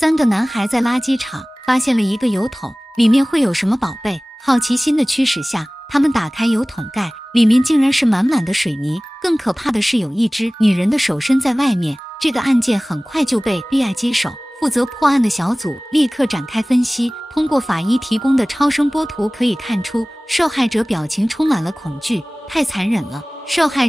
三个男孩在垃圾场发现了一个油桶，里面会有什么宝贝？好奇心的驱使下，他们打开油桶盖，里面竟然是满满的水泥。更可怕的是，有一只女人的手伸在外面。这个案件很快就被 B.I 接手，负责破案的小组立刻展开分析。通过法医提供的超声波图可以看出，受害者表情充满了恐惧，太残忍了。受害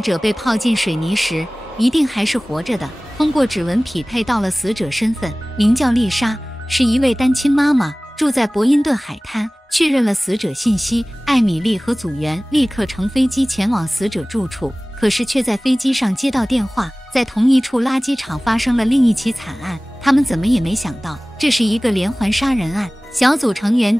者被泡进水泥时，一定还是活着的。通过指纹匹配到了死者身份，名叫丽莎，是一位单亲妈妈，住在伯因顿海滩。确认了死者信息，艾米丽和组员立刻乘飞机前往死者住处，可是却在飞机上接到电话，在同一处垃圾场发生了另一起惨案。他们怎么也没想到，这是一个连环杀人案。小组成员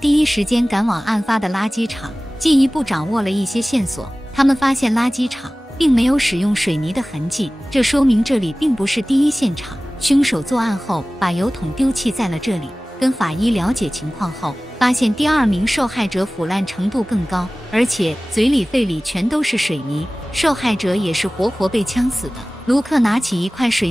第一时间赶往案发的垃圾场，进一步掌握了一些线索。他们发现垃圾场。并没有使用水泥的痕迹，这说明这里并不是第一现场。凶手作案后把油桶丢弃在了这里。跟法医了解情况后，发现第二名受害者腐烂程度更高，而且嘴里、肺里全都是水泥。受害者也是活活被呛死的。卢克拿起一块水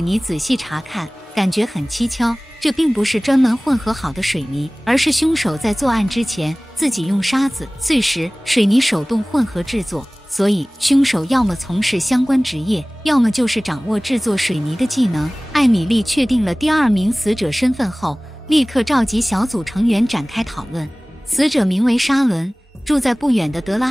泥仔细查看，感觉很蹊跷。这并不是专门混合好的水泥，而是凶手在作案之前自己用沙子、碎石、水泥手动混合制作。所以，凶手要么从事相关职业，要么就是掌握制作水泥的技能。艾米丽确定了第二名死者身份后，立刻召集小组成员展开讨论。死者名为沙伦，住在不远的德拉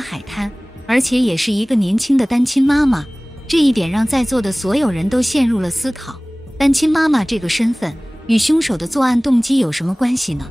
海滩，而且也是一个年轻的单亲妈妈。这一点让在座的所有人都陷入了思考：单亲妈妈这个身份与凶手的作案动机有什么关系呢？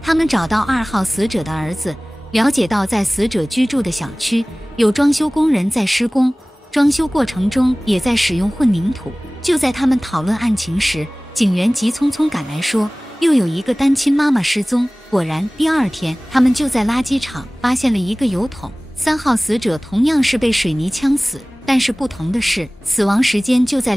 他们找到二号死者的儿子。了解到，在死者居住的小区有装修工人在施工，装修过程中也在使用混凝土。就在他们讨论案情时，警员急匆匆赶来，说又有一个单亲妈妈失踪。果然，第二天他们就在垃圾场发现了一个油桶。三号死者同样是被水泥呛死，但是不同的是，死亡时间就在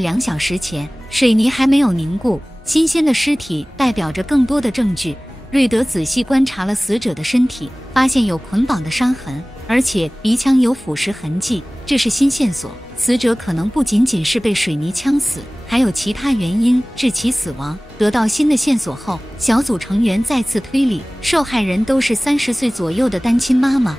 两小时前，水泥还没有凝固。新鲜的尸体代表着更多的证据。瑞德仔细观察了死者的身体，发现有捆绑的伤痕，而且鼻腔有腐蚀痕迹，这是新线索。死者可能不仅仅是被水泥呛死，还有其他原因致其死亡。得到新的线索后，小组成员再次推理，受害人都是三十岁左右的单亲妈妈，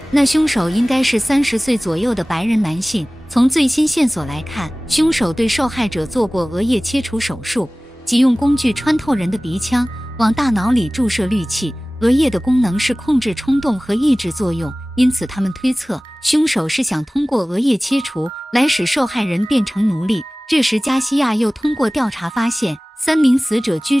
那凶手应该是三十岁左右的白人男性。从最新线索来看，凶手对受害者做过额叶切除手术，即用工具穿透人的鼻腔。往大脑里注射氯气，额叶的功能是控制冲动和抑制作用，因此他们推测凶手是想通过额叶切除来使受害人变成奴隶。这时，加西亚又通过调查发现，三名死者居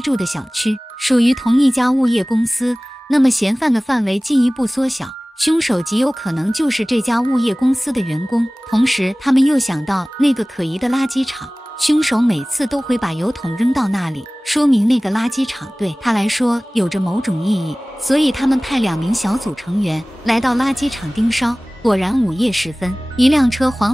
住的小区属于同一家物业公司，那么嫌犯的范围进一步缩小，凶手极有可能就是这家物业公司的员工。同时，他们又想到那个可疑的垃圾场。凶手每次都会把油桶扔到那里，说明那个垃圾场对他来说有着某种意义。所以他们派两名小组成员来到垃圾场盯梢。果然，午夜时分，一辆车缓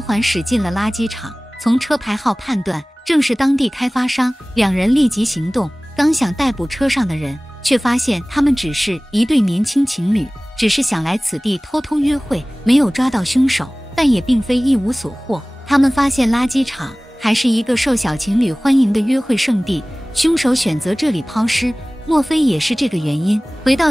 缓驶进了垃圾场。从车牌号判断，正是当地开发商。两人立即行动，刚想逮捕车上的人，却发现他们只是一对年轻情侣，只是想来此地偷偷约会，没有抓到凶手，但也并非一无所获。他们发现垃圾场。还是一个受小情侣欢迎的约会圣地，凶手选择这里抛尸，莫非也是这个原因？回到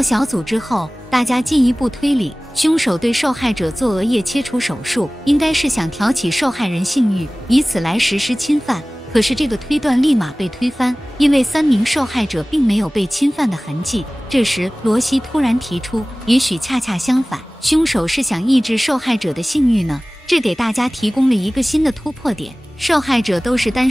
小组之后，大家进一步推理，凶手对受害者做额叶切除手术，应该是想挑起受害人性欲，以此来实施侵犯。可是这个推断立马被推翻，因为三名受害者并没有被侵犯的痕迹。这时，罗西突然提出，也许恰恰相反，凶手是想抑制受害者的性欲呢？这给大家提供了一个新的突破点。受害者都是单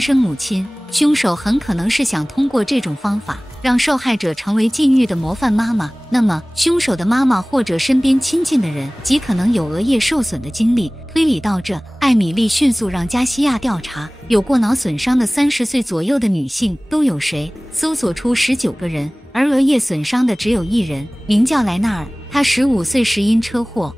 身母亲，凶手很可能是想通过这种方法让受害者成为禁欲的模范妈妈。那么，凶手的妈妈或者身边亲近的人极可能有额叶受损的经历。推理到这，艾米丽迅速让加西亚调查有过脑损伤的三十岁左右的女性都有谁，搜索出十九个人，而额叶损伤的只有一人，名叫莱纳尔。他十五岁时因车祸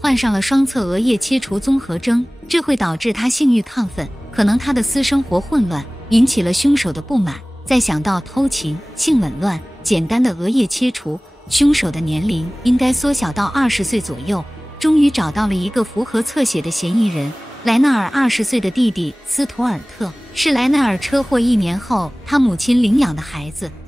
患上了双侧额叶切除综合征，这会导致他性欲亢奋。可能他的私生活混乱引起了凶手的不满，再想到偷情、性紊乱，简单的额叶切除，凶手的年龄应该缩小到二十岁左右。终于找到了一个符合侧写的嫌疑人，莱纳尔二十岁的弟弟斯图尔特是莱纳尔车祸一年后他母亲领养的孩子。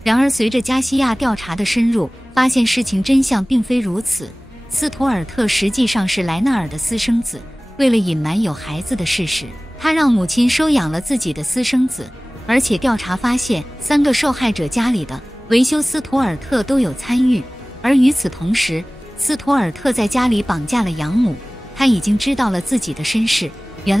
然而，随着加西亚调查的深入，发现事情真相并非如此。斯图尔特实际上是莱纳尔的私生子。为了隐瞒有孩子的事实，他让母亲收养了自己的私生子。而且调查发现，三个受害者家里的维修斯图尔特都有参与。而与此同时，斯图尔特在家里绑架了养母。他已经知道了自己的身世。原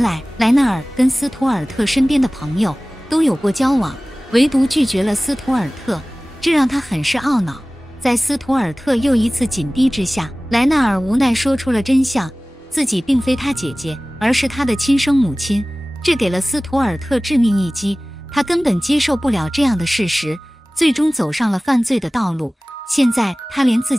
来莱纳尔跟斯图尔特身边的朋友都有过交往，唯独拒绝了斯图尔特，这让他很是懊恼。在斯图尔特又一次紧逼之下，莱纳尔无奈说出了真相：自己并非他姐姐，而是他的亲生母亲。这给了斯图尔特致命一击，他根本接受不了这样的事实，最终走上了犯罪的道路。现在他连自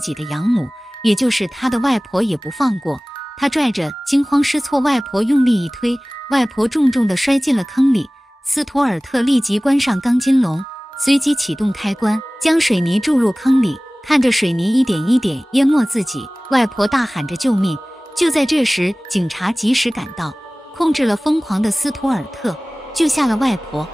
己的养母，也就是他的外婆也不放过。他拽着惊慌失措外婆，用力一推，外婆重重地摔进了坑里。斯图尔特立即关上钢筋笼，随即启动开关，将水泥注入坑里。看着水泥一点一点淹没自己，外婆大喊着救命。就在这时，警察及时赶到，控制了疯狂的斯图尔特，救下了外婆。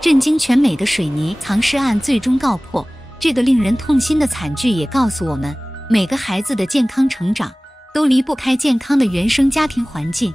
震惊全美的水泥藏尸案最终告破。这个令人痛心的惨剧也告诉我们，每个孩子的健康成长。都离不开健康的原生家庭环境。